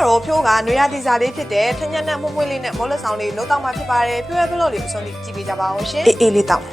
ကတော့ဖြိုးကနွေရာသီစာလေးဖြစ်တဲ့ထညက်နဲ့မှုန့်မွေးလေးနဲ့မောလက်ဆောင်လေးလုံးတောက်မှဖြစ်ပါတယ်ဖြိုးရဲ့ဘလော့လေးအစုံလေးကြည့်ပေးကြပါအောင်ရှင်အေးအေးလေးတောက်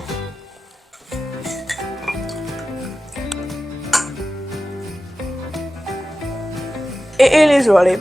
အေးအေးလေးဆိုတော့လေ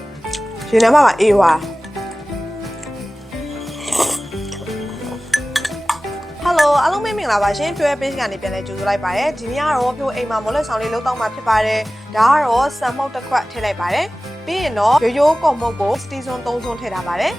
ရှင်ထဲမှာပါအေးွာဟယ်လိုအားလုံးမင်္ဂလာပါရှင်ဖြိုးရဲ့ page ကနေပြန်လဲကြိုဆိုလိုက်ပါတယ်ဒီနေ့ကတော့ဖြိုးအိမ်မှာမောလက်ဆောင်လေးလုံးတောက်မှဖြစ်ပါတယ်ဒါကတော့ဆန်မုတ်တစ်ခွက်ထည့်လိုက်ပါတယ် ပြီးရင်တော့ရိုးရိုးကော်မုတ်ကိုစတီဇွန်3ဇွန်ထည့်ထားပါတယ်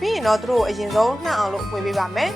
ပြီးရင်တော့သူတို့အရင်ဆုံးနှံ့အောင်လို့ပွေပေးပါမယ်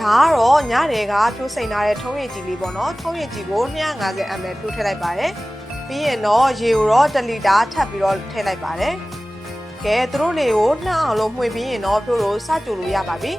ဒါကတော့ညတွေကဖြိုးစိန်ထားတဲ့ထုံးရည်ကြီးလေးပေါ့နော်ထုံးရည်ကြီးကို250 ml ဖြိုးထည့်လိုက်ပါတယ်ပြီးရင်တော့ရေကိုတော့1လီတာထပ်ပြီးတော့ထည့်လိုက်ပါတယ်ကဲသူတို့လေးကိုနှံ့အောင်လို့မှွေပြီးရင်တော့ဖြိုးလို့စကြိုလို့ရပါပြီ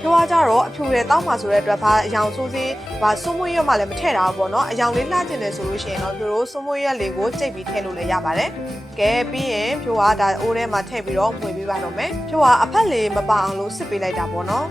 ဖြိုးကကြတော့အဖြူတွေတောက်မှဆိုတဲ့အတွက်ဘာအယောင်ဆိုးစေးဘာစွမွေးရွက်မှလည်းမထည့်တာဘူးပေါ့နော်အယောင်လေးလှကျင်တယ်ဆိုလို့ရှိရင်တော့ဖြိုးတို့စွမွေးရွက်လေးကိုကြိတ်ပြီးထည့်လို့လည်းရပါတယ်ကဲပြီးရင်ဖြိုးကဒါအိုးထဲမှာထည့်ပြီးတော့မှွေပေးပါတော့မယ်ဖြိုးကအဖက်လေးမပါအောင်လို့စစ်ပေးလိုက်တာပေါ့နော်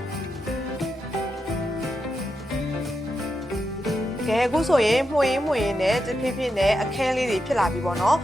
ကဲအခုဆိုရင်မှုရင်မှုရင်နဲ့တဖြည်းဖြည်းနဲ့အခဲလေးတွေဖြစ်လာပြီပေါ့နော်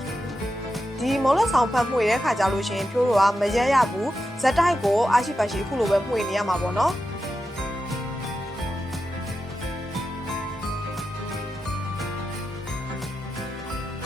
ဒီမော်လက်ဆောင်ဖတ်မှုရတဲ့ခါကြလို့ရှိရင်ဖြိုးတို့ကမရက်ရဘူး ဇက်တိုက်ကိုအာရှိပါရှိအခုလိုပဲမှုရင်နေရမှာပေါ့နော်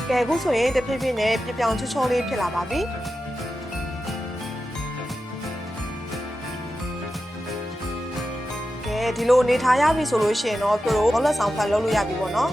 ကဲအခုဆိုရင်တဖြည်းဖြည်းနဲ့ပြပြောင်ချောချောလေးဖြစ်လာပါပြီကဲဒီလိုနေထားရပြီဆိုလို့ရှိရင်တော့ဖြိုးတို့မော်လက်ဆောင်ဖတ်လုပ်လို့ရပြီပေါ့နော်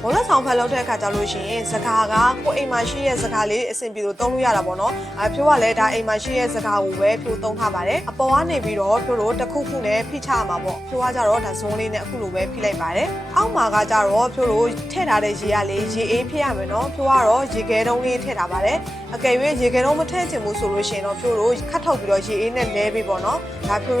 ဘောလက်ဆောင်ဖတ်လုပ်တဲ့အခါကျလို့ရှိရင်စကားကကိုအိမ်မှာရှိရဲ့စကားလေးအဆင်ပြေလို့သုံးလို့ရတာပေါ့နော်အဖြိုးကလည်းဒါအိမ်မှာရှိရဲ့စကားကိုပဲဖြိုးသုံးထားပါတယ်အပေါ်ကနေပြီးတော့ဖြိုးတို့တစ်ခုခုနဲ့ဖိချရမှာပေါ့ဖြိုးကကြတော့ဒါဇုံးလေးနဲ့အခုလိုပဲဖိလိုက်ပါတယ်အောက်မှာကကြတော့ဖြိုးတို့ထည့်ထားတဲ့ရေကလေးရေအေးဖြစ်ရမယ်နော်ဖြိုးကတော့ရေခဲတုံးလေးထည့်ထားပါတယ်အကယ်၍ရေခဲတုံးမထည့်ချင်ဘူးဆိုလို့ရှိရင်တော့ဖြိုးတို့ခတ်ထုတ်ပြီးတော့ရေအေးနဲ့လဲပေးပေါ့နော်ဒါဖြိုး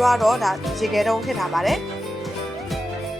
ကတော့ဒါရေခဲတုံးထည့်ထားပါတယ်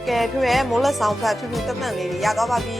ကဲဖြိုးရဲ့မိုးလက်ဆောင်ဖတ်ဖြူဖြူတက်တက်လေးတွေရသွားပါပြီ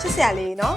ချစ်စရာလေးနော်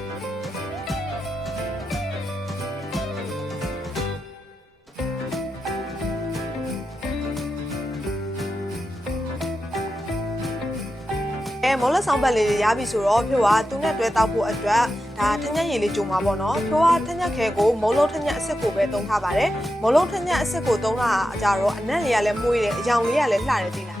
အဲမော်လက်ဆောင်ဘက်လေးတွေရပြီဆိုတော့ဖြိုးကသူနဲ့တွဲတောက်ဖို့အတွက်ဒါထညက်ရည်လေးကြုံပါပေါ့နော်ဖြိုးကထညက်ခဲကိုမုံလုံးထညက်အစ်စ်ကိုပဲတုံးထားပါတယ်မုံလုံးထညက်အစ်စ်ကိုတုံးတာအကြတော့အနက်လေးကလည်းမှုေးတယ်အယောင်လေးကလည်းလှတယ်သိလား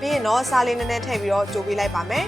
ပြီးရင်တော့စားလေးနည်းနည်းထည့်ပြီးတော့ကြိုပေးလိုက်ပါမယ်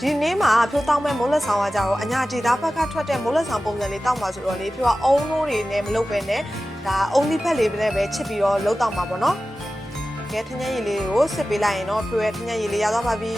ဒီနေ့မှာဖြိုးတောင်းမဲ့မိုးလက်ဆောင်ကကြတော့အညာဒေတာဘက်ကထွက်တဲ့မိုးလက်ဆောင်ပုံစံလေးတောက်မှာဆိုတော့လေဖြိုးကအုံလို့တွေနဲ့မလုပ်ပဲနဲ့ဒါအုံသီးဖက်လေးနဲ့ပဲချစ်ပြီးတော့လှုပ်တောက်မှာပေါ့နော် ကဲထညက်ရည်လေးကိုစစ်ပေးလိုက်ရင်တော့ဖြိုးရဲ့ထညက်ရည်လေးရသွားပါပြီ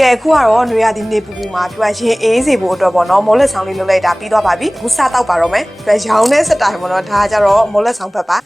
ကဲအခုကတော့နွေရသီနေပူပူမှာပြွာရင်အေးစေဖို့အတွက်ပေါ့နော်မော်လက်ဆောင်လေးလုပ်လိုက်တာပြီးသွားပါပြီအခုစတောက်ပါတော့မယ်ပြွာရောင်းတဲ့စတိုင်ပေါ့နော်ဒါကကြတော့မော်လက်ဆောင်ဖက်ပါ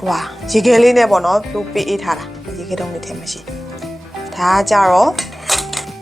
ဟွာရေခဲလေးနဲ့ပေါ့နော်ပြိုးပေးအေးထားတာရေခဲတုံးလေးထည့်မရှိဒါကကြတော့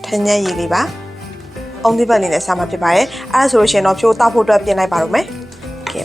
ထညက်ရည်လေးပါအုံးသီးပတ်လေးနဲ့စားမှာဖြစ်ပါတယ်အဲ့ဒါဆိုလို့ရှိရင်တော့ဖြိုးတောက်ဖို့အတွက်ပြင်လိုက်ပါတော့မယ်ကဲ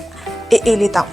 အေးအေးလေးတောက်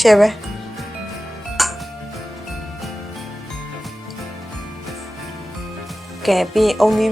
ဝါရှယ်ပဲကဲပြီးအုံသီး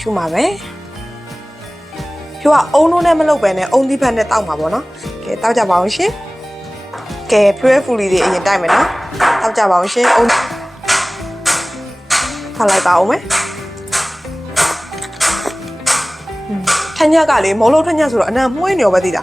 ရှုမှာပဲဖြိုးကအုံလုံးနဲ့မလုပ်ပဲနဲ့အုံသီးဖက်နဲ့တောက်မှာပေါ့နော်ကဲတောက်ကြပါအောင်ရှင်ကဲဖြိုးရဲ့ဖူလီတွေအရင်တိုက်မယ်နော်တောက်ကြပါအောင်ရှင်အုံထားလိုက်ပါဦးမယ်ထညက်ကလေမောလုံးထညက်ဆိုတော့အနံမှုေးနေရောပဲသိတာ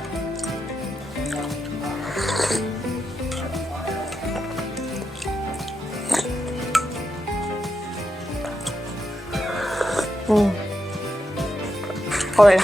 嗯，好嘞。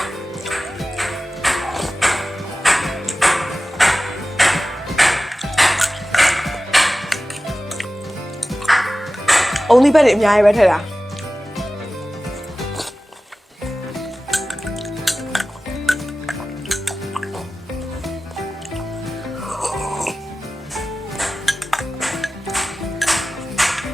အုံဒီဘက်တွေအများကြီးပဲထည့်တာ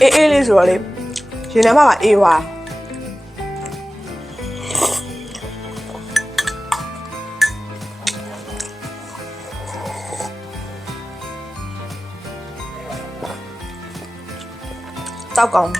အေးအေးလေးဆိုတော့လေရင်ထဲမှာပါအေးွား တောက်ကောင်း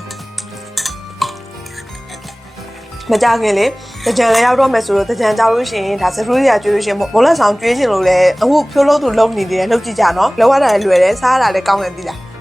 မကြခင်လေတကြံလည်းရောက်တော့မယ်ဆိုတော့တကြံကြောက်လို့ရှိရင်ဒါစရူးရကျွေးလို့ရှိရင်မော်လက်ဆောင်ကျွေးချင်လို့လဲအခုဖြိုးလို့သူလုံနေတယ်လှုပ်ကြည့်ကြနော်လောက်ရတာလည်းလွယ်တယ်စားရတာလည်းကောင်းတယ်သိလား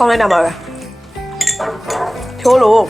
ကောင်းလိုက်တာပါပဲဖြိုးလို့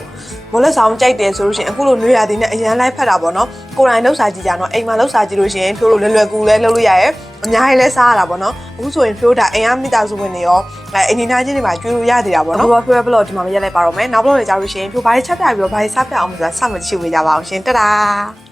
မလက်ဆောင်ကြိုက်တယ်ဆိုလို့ရှိရင်အခုလိုနွေရာသီနဲ့အရန်လိုက်ဖက်တာပေါ့နော်ကိုယ်တိုင်လှုပ်ရှားကြည့်ကြနော်အိမ်မှာလှုပ်ရှားကြည့်လို့ရှိရင်ဖြိုးလို့လွယ်လွယ်ကူလဲလှုပ်လို့ရရဲ့အများကြီးလဲစားရတာပေါ့နော်အခုဆိုရင်ဖြိုးတာအိမ်ကမိသားစုဝင်တွေရောအဲအိမ်နေသားချင်းတွေမှာကျွေးလို့ရသေးတာပေါ့နော်အခုဖြိုးရဲ့ဘလော့ဒီမှာမရက်လိုက်ပါတော့မယ်နောက်ဘလော့တွေကြားလို့ရှိရင်ဖြိုးဘာတွေချက်ပြပြီးတော့ဘာတွေစားပြအောင်ဆိုတာစမှကြည့်ဝေးကြပါအောင်ရှင်တတား